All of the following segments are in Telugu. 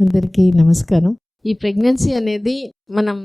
అందరికీ నమస్కారం. ఈ ప్రెగ్నెన్సీ అనేది మనం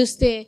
చూస్తే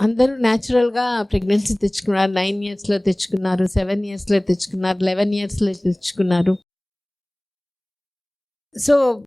అందరూ న్యాచురల్గా ప్రెగ్నెన్సీ తెచ్చుకున్నారు. నైన్ ఇయర్స్లో తెచ్చుకున్నారు. సెవెన్ ఇయర్స్లో తెచ్చుకున్నారు. లెవెన్ ఇయర్స్లో తెచ్చుకున్నారు. So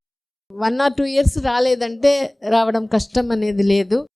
one or two years రాలేదంటే రావడం కష్టం అనేది లేదు.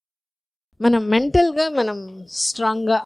మనం మెంటల్గా మనం స్ట్రాంగ్గా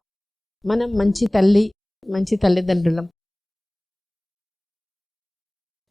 మనం మంచి తల్లి మంచి తల్లిదండ్రులం.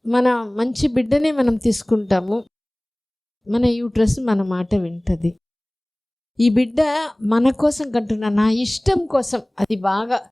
మన మంచి బిడ్డనే మనం తీసుకుంటాము. మన యూట్రస్ మన మాట వింటుంది. ఈ బిడ్డ మన కోసం కంటున్నా నా ఇష్టం కోసం. అది బాగా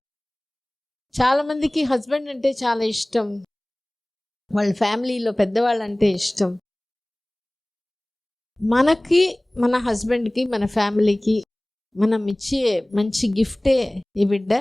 చాలామందికి హస్బెండ్ అంటే చాలా ఇష్టం. వాళ్ళ ఫ్యామిలీలో పెద్దవాళ్ళు అంటే ఇష్టం. మనకి మన హస్బెండ్కి మన ఫ్యామిలీకి మనం ఇచ్చే మంచి గిఫ్టే ఈ బిడ్డ.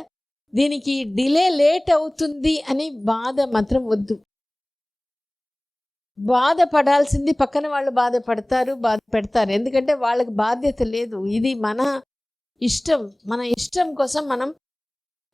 దీనికి డిలే లేట్ అవుతుంది అని బాధ మాత్రం వద్దు. బాధపడాల్సింది పక్కన వాళ్ళు బాధపడతారు బాధ పెడతారు ఎందుకంటే వాళ్ళకి బాధ్యత లేదు. ఇది మన ఇష్టం. మన ఇష్టం కోసం మనం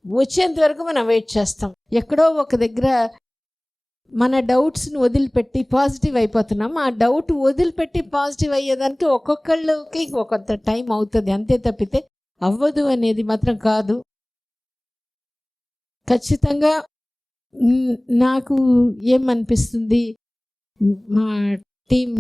వచ్చేంత వరకు మనం వెయిట్ చేస్తాం. ఎక్కడో ఒక దగ్గర మన డౌట్స్ని వదిలిపెట్టి పాజిటివ్ అయిపోతున్నాం. ఆ డౌట్ వదిలిపెట్టి పాజిటివ్ అయ్యేదానికి ఒక్కొక్కళ్ళకి ఒకంత టైం అవుతుంది. అంతే తప్పితే అవ్వదు అనేది మాత్రం కాదు. ఖచ్చితంగా నాకు ఏమనిపిస్తుంది? మా టీం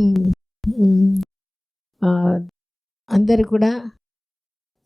అందరు కూడా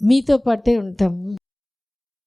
మీతో పాటే ఉంటాము.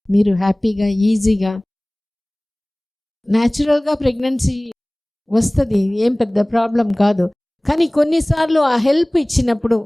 మీరు హ్యాపీగా ఈజీగా. న్యాచురల్గా ప్రెగ్నెన్సీ వస్తుంది ఏం పెద్ద ప్రాబ్లం కాదు. కానీ కొన్నిసార్లు ఆ హెల్ప్ ఇచ్చినప్పుడు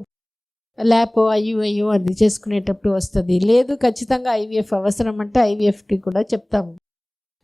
ల్యాప్ అయ్యో అయ్యో అది చేసుకునేటప్పుడు వస్తుంది. లేదు ఖచ్చితంగా ఐవీఎఫ్ అవసరం అంటే ఐవీఎఫ్కి కూడా చెప్తాము.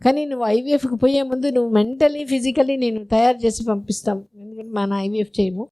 కానీ నువ్వు ఐవీఎఫ్కి పోయే ముందు నువ్వు మెంటలీ ఫిజికలీ నేను తయారు చేసి పంపిస్తాం ఎందుకంటే మన ఐవీఎఫ్ చేయము.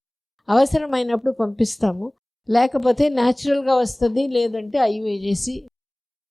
అవసరమైనప్పుడు పంపిస్తాము. లేకపోతే న్యాచురల్గా వస్తుంది లేదంటే ఐవీఏ చేసి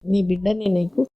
నీ బిడ్డని నీకు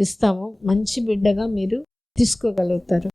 ఇస్తాము. మంచి బిడ్డగా మీరు తీసుకోగలుగుతారు.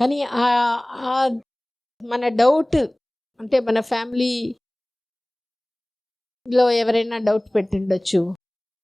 కానీ ఆ మన డౌట్ అంటే మన ఫ్యామిలీలో ఎవరైనా డౌట్ పెట్టిండొచ్చు.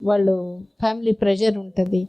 వాళ్ళు ఫ్యామిలీ ప్రెషర్ ఉంటుంది.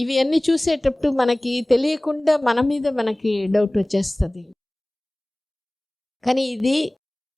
ఇవి అన్నీ చూసేటప్పుడు మనకి తెలియకుండా మన మీద మనకి డౌట్ వచ్చేస్తుంది. కానీ ఇది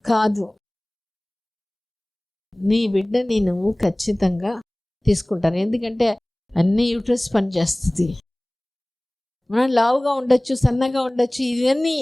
కాదు. నీ బిడ్డని నువ్వు ఖచ్చితంగా తీసుకుంటారు. ఎందుకంటే అన్ని యూట్రస్ పనిచేస్తుంది మనం లావుగా ఉండొచ్చు సన్నగా ఉండొచ్చు ఇవన్నీ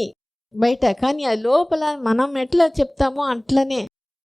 బయట. కానీ ఆ లోపల మనం ఎట్లా చెప్తామో అట్లనే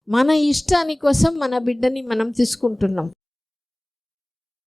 మన ఇష్టాని కోసం మన బిడ్డని మనం తీసుకుంటున్నాం.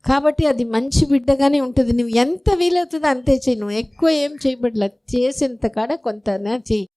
కాబట్టి అది మంచి బిడ్డగానే ఉంటుంది. నువ్వు ఎంత వీలవుతుందో అంతే చెయ్యి. నువ్వు ఎక్కువ ఏం చేయబడలే. చేసేంత కాడ కొంత చెయ్యి.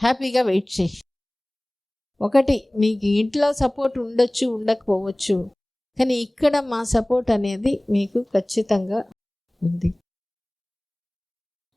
హ్యాపీగా వెయిట్ చేయి ఒకటి మీకు ఇంట్లో సపోర్ట్ ఉండొచ్చు ఉండకపోవచ్చు. కానీ ఇక్కడ మా సపోర్ట్ అనేది మీకు ఖచ్చితంగా ఉంది.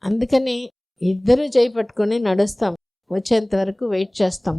అందుకని ఇద్దరు చేపట్టుకొని నడుస్తాం. వచ్చేంత వరకు వెయిట్ చేస్తాం.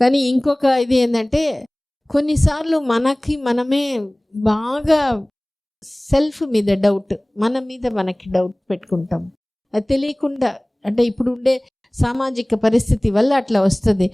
కానీ ఇంకొక ఇది ఏంటంటే కొన్నిసార్లు మనకి మనమే బాగా సెల్ఫ్ మీద డౌట్ మన మీద మనకి డౌట్ పెట్టుకుంటాం. అది తెలియకుండా అంటే ఇప్పుడు ఉండే సామాజిక పరిస్థితి వల్ల అట్లా వస్తుంది.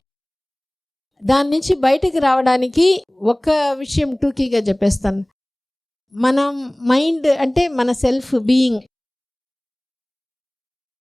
దాని నుంచి బయటకు రావడానికి ఒక విషయం టూకీగా చెప్పేస్తాను. మనం మైండ్ అంటే మన సెల్ఫ్ బీయింగ్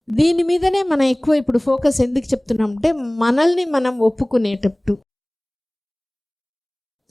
దీని మీదనే మనం ఎక్కువ ఇప్పుడు ఫోకస్ ఎందుకు చెప్తున్నాం అంటే మనల్ని మనం ఒప్పుకునేటట్టు.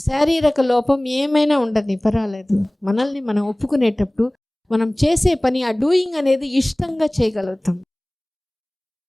శారీరక లోపం ఏమైనా ఉండని పర్వాలేదు. మనల్ని మనం ఒప్పుకునేటప్పుడు మనం చేసే పని ఆ డూయింగ్ అనేది ఇష్టంగా చేయగలుగుతాం.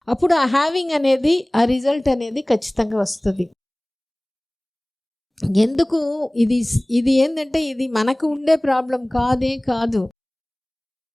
అప్పుడు ఆ హ్యావింగ్ అనేది ఆ రిజల్ట్ అనేది ఖచ్చితంగా వస్తుంది. ఎందుకు? ఇది ఇది ఏంటంటే ఇది మనకు ఉండే ప్రాబ్లం కాదే కాదు.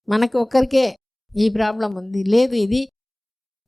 మనకు ఒక్కరికే ఈ ప్రాబ్లం ఉంది. లేదు ఇది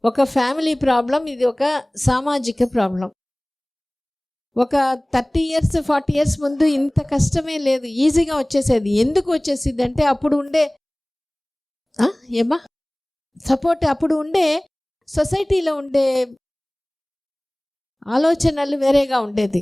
ఒక ఫ్యామిలీ ప్రాబ్లం ఇది ఒక సామాజిక ప్రాబ్లం ఒక థర్టీ ఇయర్స్ ఫార్టీ ఇయర్స్ ముందు ఇంత కష్టమే లేదు. ఈజీగా వచ్చేసేది. ఎందుకు వచ్చేసింది అంటే అప్పుడు ఉండే ఏమా ఏమ్మా? సపోర్ట్ అప్పుడు ఉండే సొసైటీలో ఉండే ఆలోచనలు వేరేగా ఉండేది.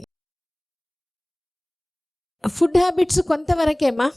ఫుడ్ హ్యాబిట్స్ కొంతవరకేమా?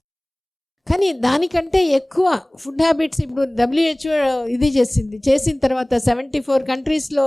కానీ దానికంటే ఎక్కువ ఫుడ్ హ్యాబిట్స్ ఇప్పుడు డబ్ల్యూహెచ్ఓ ఇది చేసింది. చేసిన తర్వాత సెవెంటీ ఫోర్ కంట్రీస్లో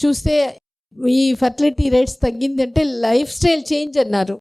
చూస్తే ఈ ఫర్టిలిటీ రేట్స్ తగ్గిందంటే లైఫ్ స్టైల్ చేంజ్ అన్నారు.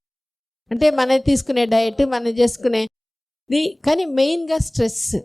అంటే మన తీసుకునే డయట్ మనం చేసుకునేది కానీ మెయిన్గా స్ట్రెస్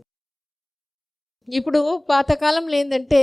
ఇప్పుడు పాతకాలంలో ఏంటంటే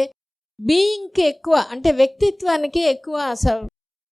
బీయింగ్కి ఎక్కువ అంటే వ్యక్తిత్వానికి ఎక్కువ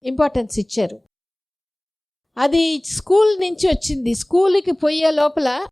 ఇంపార్టెన్స్ ఇచ్చారు. అది స్కూల్ నుంచి వచ్చింది. స్కూల్కి పోయే లోపల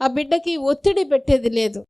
ఆ బిడ్డకి ఒత్తిడి పెట్టేది లేదు.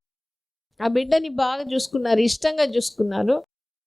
ఆ బిడ్డని బాగా చూసుకున్నారు ఇష్టంగా చూసుకున్నారు.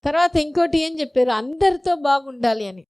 తర్వాత ఇంకోటి ఏం చెప్పారు? అందరితో బాగుండాలి అని.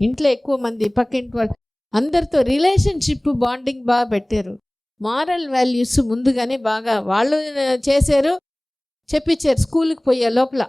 ఇంట్లో ఎక్కువ మంది పక్కింటి వాళ్ళు అందరితో రిలేషన్షిప్ బాండింగ్ బాగా పెట్టారు. మారల్ వాల్యూస్ ముందుగానే బాగా వాళ్ళు చేశారు చెప్పించారు స్కూల్కి పోయే లోపల.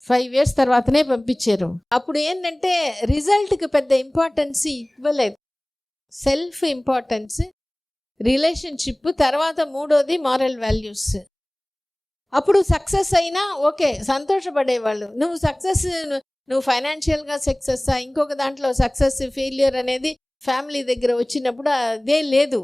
ఫైవ్ ఇయర్స్ తర్వాతనే పంపించారు. అప్పుడు ఏంటంటే రిజల్ట్కి పెద్ద ఇంపార్టెన్స్ ఇవ్వలేదు. సెల్ఫ్ ఇంపార్టెన్స్ రిలేషన్షిప్ తర్వాత మూడోది మారల్ వాల్యూస్. అప్పుడు సక్సెస్ అయినా ఓకే సంతోషపడేవాళ్ళు. నువ్వు సక్సెస్ నువ్వు ఫైనాన్షియల్గా సక్సెస్ ఇంకొక దాంట్లో సక్సెస్ ఫెయిలియర్ అనేది ఫ్యామిలీ దగ్గర వచ్చినప్పుడు అదే లేదు.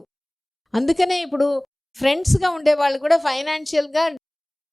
అందుకనే ఇప్పుడు ఫ్రెండ్స్గా ఉండేవాళ్ళు కూడా ఫైనాన్షియల్గా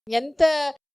ఎంత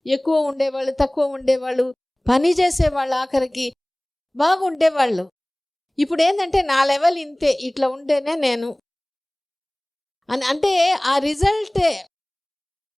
ఎక్కువ ఉండేవాళ్ళు తక్కువ ఉండేవాళ్ళు పని చేసేవాళ్ళు ఆఖరికి బాగుండేవాళ్ళు. ఇప్పుడు ఏంటంటే నా లెవెల్ ఇంతే ఇట్లా ఉంటేనే నేను. అని అంటే ఆ రిజల్టే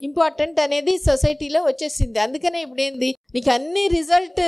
ఇంపార్టెంట్ అనేది సొసైటీలో వచ్చేసింది. అందుకనే ఇప్పుడు ఏంది నీకు అన్ని రిజల్ట్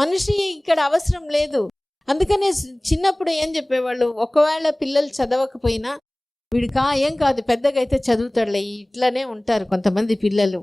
మనిషి ఇక్కడ అవసరం లేదు. అందుకనే చిన్నప్పుడు ఏం చెప్పేవాళ్ళు? ఒకవేళ పిల్లలు చదవకపోయినా వీడు కా ఏం కాదు పెద్దగా అయితే చదువుతాడులే ఇట్లానే ఉంటారు కొంతమంది పిల్లలు.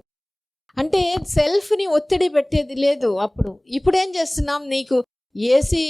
అంటే సెల్ఫ్ని ఒత్తిడి పెట్టేది లేదు అప్పుడు. ఇప్పుడు ఏం చేస్తున్నాం? నీకు ఏసీ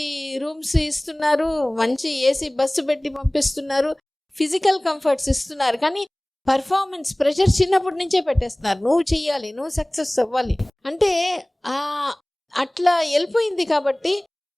రూమ్స్ ఇస్తున్నారు మంచి ఏసీ బస్సు పెట్టి పంపిస్తున్నారు ఫిజికల్ కంఫర్ట్స్ ఇస్తున్నారు. కానీ పర్ఫార్మెన్స్ ప్రెషర్ చిన్నప్పటి నుంచే పెట్టేస్తున్నారు. నువ్వు చెయ్యాలి నువ్వు సక్సెస్ అవ్వాలి. అంటే అట్లా వెళ్ళిపోయింది కాబట్టి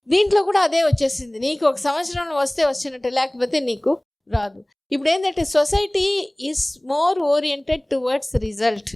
దీంట్లో కూడా అదే వచ్చేసింది. నీకు ఒక సంవత్సరంలో వస్తే వచ్చినట్టు లేకపోతే నీకు రాదు. ఇప్పుడు ఏంటంటే society is more oriented towards result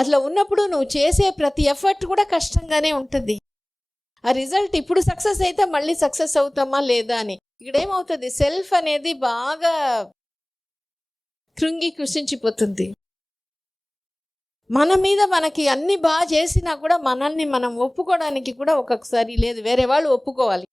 అట్లా ఉన్నప్పుడు నువ్వు చేసే ప్రతి ఎఫర్ట్ కూడా కష్టంగానే ఉంటుంది. ఆ రిజల్ట్ ఇప్పుడు సక్సెస్ అయితే మళ్ళీ సక్సెస్ అవుతామా లేదా అని. ఇక్కడ ఏమవుతుంది సెల్ఫ్ అనేది బాగా కృంగి కృషించిపోతుంది. మన మీద మనకి అన్ని బాగా చేసినా కూడా మనల్ని మనం ఒప్పుకోవడానికి కూడా ఒక్కొక్కసారి లేదు. వేరే వాళ్ళు ఒప్పుకోవాలి.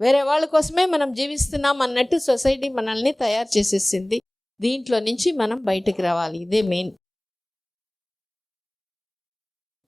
వేరే వాళ్ళ కోసమే మనం జీవిస్తున్నాం అన్నట్టు సొసైటీ మనల్ని తయారు చేసేసింది. దీంట్లో నుంచి మనం బయటకు రావాలి. ఇదే మెయిన్.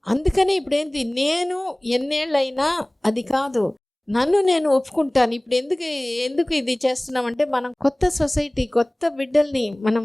అందుకని ఇప్పుడేంటి నేను ఎన్నేళ్ళైనా అది కాదు. నన్ను నేను ఒప్పుకుంటాను. ఇప్పుడు ఎందుకు ఎందుకు ఇది చేస్తున్నామంటే మనం కొత్త సొసైటీ కొత్త బిడ్డల్ని మనం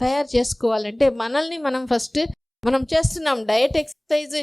తయారు చేసుకోవాలంటే మనల్ని మనం ఫస్ట్ మనం చేస్తున్నాం. డయట్ ఎక్సర్సైజ్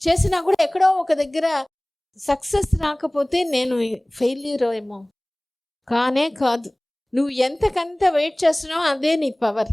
చేసినా కూడా ఎక్కడో ఒక దగ్గర సక్సెస్ రాకపోతే నేను ఫెయిల్యూర్ ఏమో. కానే కాదు. నువ్వు ఎంతకంత వెయిట్ చేస్తున్నావో అదే నీ పవర్.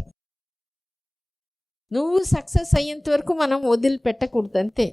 నువ్వు సక్సెస్ అయ్యేంత వరకు మనం వదిలిపెట్టకూడదు అంతే.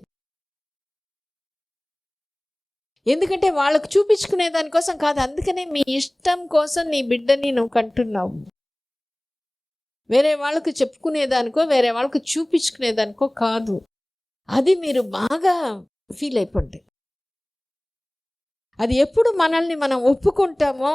ఎందుకంటే వాళ్ళకు చూపించుకునే దానికోసం కాదు అందుకనే మీ ఇష్టం కోసం నీ బిడ్డని నువ్వు కంటున్నావు. వేరే వాళ్ళకు చెప్పుకునేదానికో వేరే వాళ్ళకు చూపించుకునేదానికో కాదు. అది మీరు బాగా ఫీల్ అయిపోండి. అది ఎప్పుడు మనల్ని మనం ఒప్పుకుంటామో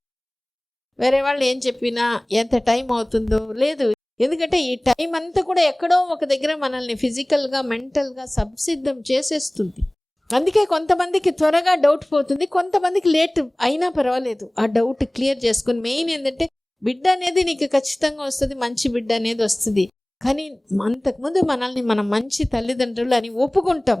వేరే వాళ్ళు ఏం చెప్పినా ఎంత టైం అవుతుందో లేదు. ఎందుకంటే ఈ టైం అంతా కూడా ఎక్కడో ఒక దగ్గర మనల్ని ఫిజికల్గా మెంటల్గా సంసిద్ధం చేసేస్తుంది. అందుకే కొంతమందికి త్వరగా డౌట్ పోతుంది కొంతమందికి లేట్ అయినా పర్వాలేదు. ఆ డౌట్ క్లియర్ చేసుకుని మెయిన్ ఏంటంటే బిడ్డ అనేది నీకు ఖచ్చితంగా వస్తుంది మంచి బిడ్డ అనేది వస్తుంది. కానీ అంతకుముందు మనల్ని మనం మంచి తల్లిదండ్రులు అని ఒప్పుకుంటాం.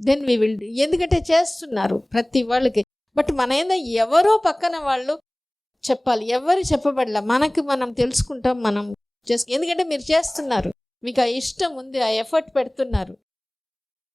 దెన్ వి విల్ ఎందుకంటే చేస్తున్నారు ప్రతి వాళ్ళకి. బట్ మన ఏదో ఎవరో పక్కన వాళ్ళు చెప్పాలి. ఎవరు చెప్పబడలా? మనకి మనం తెలుసుకుంటాం మనం చేసు ఎందుకంటే మీరు చేస్తున్నారు. మీకు ఆ ఇష్టం ఉంది ఆ ఎఫర్ట్ పెడుతున్నారు.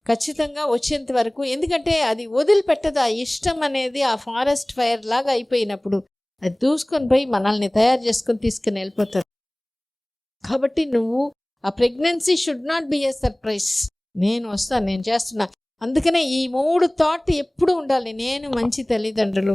ఖచ్చితంగా వచ్చేంత వరకు. ఎందుకంటే అది వదిలిపెట్టదు. ఆ ఇష్టం అనేది ఆ ఫారెస్ట్ ఫైర్ లాగా అయిపోయినప్పుడు అది దూసుకొని పోయి మనల్ని తయారు చేసుకొని తీసుకుని వెళ్ళిపోతారు. కాబట్టి నువ్వు ఆ pregnancy should not be a surprise. నేను వస్తాను నేను చేస్తున్నా. అందుకనే ఈ మూడు థాట్ ఎప్పుడు ఉండాలి. నేను మంచి తల్లిదండ్రులు.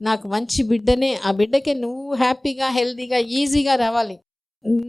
నాకు మంచి బిడ్డనే. ఆ బిడ్డకే నువ్వు హ్యాపీగా హెల్దీగా ఈజీగా రావాలి.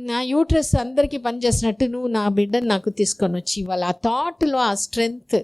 నా యూట్రస్ అందరికీ పనిచేసినట్టు నువ్వు నా బిడ్డను నాకు తీసుకొని వచ్చి ఇవ్వాలి ఆ థాట్లో ఆ స్ట్రెంగ్త్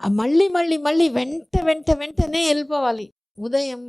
ఆ మళ్ళీ మళ్ళీ మళ్ళీ వెంట వెంట వెంటనే వెళ్ళిపోవాలి. ఉదయం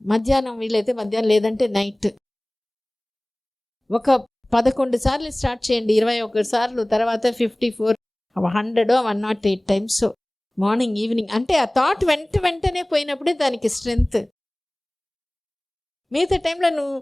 మధ్యాహ్నం వీలైతే మధ్యాహ్నం లేదంటే నైట్ ఒక పదకొండు సార్లు స్టార్ట్ చేయండి. ఇరవై ఒకటి సార్లు తర్వాత fifty four hundred one nought eight times morning evening అంటే ఆ థాట్ వెంట వెంటనే పోయినప్పుడే దానికి స్ట్రెంగ్త్ మిగతా టైంలో నువ్వు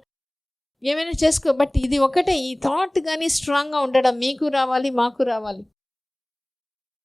ఏమైనా చేసుకో బట్ ఇది ఒకటే. ఈ థాట్ కానీ స్ట్రాంగ్గా ఉండడం మీకు రావాలి మాకు రావాలి.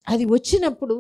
అది వచ్చినప్పుడు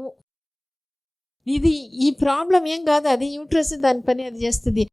ఇది ఈ ప్రాబ్లం ఏం కాదు అది యూట్రస్ దాని పని అది చేస్తుంది.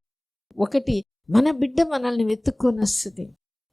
ఒకటి మన బిడ్డ మనల్ని వెతుక్కొని వస్తుంది.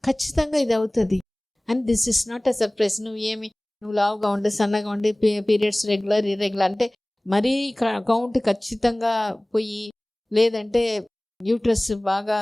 ఖచ్చితంగా ఇది అవుతుంది. And this is not a surprise నువ్వు ఏమి నువ్వు లావుగా ఉండి సన్నగా ఉండి పీరియడ్స్ రెగ్యులర్ ఇర్రెగ్యులర్ అంటే మరీ కౌంట్ ఖచ్చితంగా పోయి లేదంటే యూట్రస్ బాగా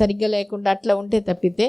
సరిగ్గా లేకుండా అట్లా ఉంటే తప్పితే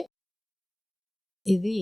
ఇది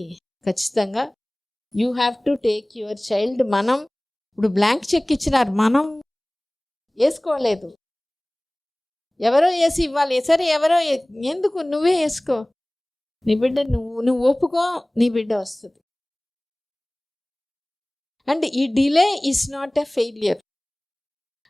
ఖచ్చితంగా you have to take your child మనం ఇప్పుడు బ్లాంక్ చెక్ ఇచ్చినారు మనం వేసుకోలేదు. ఎవరో వేసి ఇవ్వాలి సరే ఎవరో ఎందుకు నువ్వే వేసుకో? నీ బిడ్డ నువ్వు నువ్వు ఒప్పుకో నీ బిడ్డ వస్తుంది. అండ్ ఈ delay is not a failure.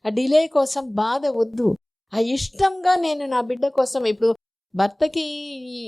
ఆ డిలే కోసం బాధ వద్దు. ఆ ఇష్టంగా నేను నా బిడ్డ కోసం ఇప్పుడు భర్తకి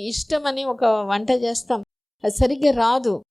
ఇష్టం అని ఒక వంట చేస్తాం. అది సరిగ్గా రాదు.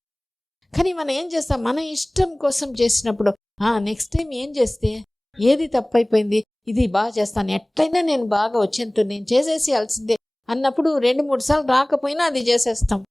కానీ మనం ఏం చేస్తాం? మన ఇష్టం కోసం చేసినప్పుడు నెక్స్ట్ టైం ఏం చేస్తే? ఏది తప్పైపోయింది? ఇది బాగా చేస్తాను. ఎట్లయినా నేను బాగా వచ్చేంత నేను చేసేసి అలసిందే అన్నప్పుడు రెండు మూడు సార్లు రాకపోయినా అది చేసేస్తాం.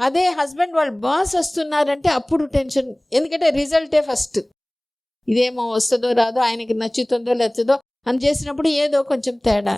అదే హస్బెండ్ వాళ్ళు బాస్ వస్తున్నారంటే అప్పుడు టెన్షన్. ఎందుకంటే రిజల్టే ఫస్ట్. ఇదేమో వస్తుందో రాదో ఆయనకి నచ్చుతుందో లేదో అని చేసినప్పుడు ఏదో కొంచెం తేడా.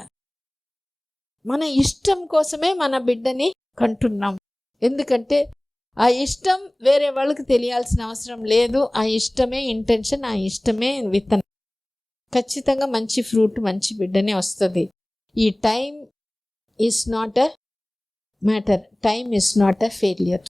మన ఇష్టం కోసమే మన బిడ్డని కంటున్నాం. ఎందుకంటే ఆ ఇష్టం వేరే వాళ్ళకి తెలియాల్సిన అవసరం లేదు. ఆ ఇష్టమే ఇంటెన్షన్ ఆ ఇష్టమే విత్తనం. ఖచ్చితంగా మంచి ఫ్రూట్ మంచి బిడ్డనే వస్తుంది. ఈ time is not a matter time is not a failure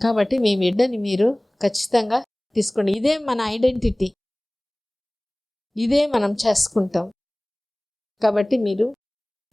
కాబట్టి మీ బిడ్డని మీరు ఖచ్చితంగా తీసుకోండి. ఇదే మన ఐడెంటిటీ ఇదే మనం చేసుకుంటాం. కాబట్టి మీరు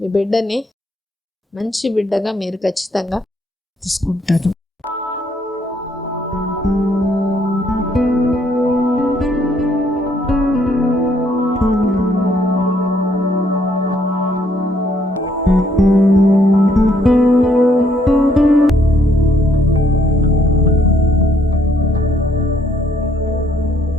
మీ బిడ్డని మంచి బిడ్డగా మీరు ఖచ్చితంగా తీసుకుంటారు.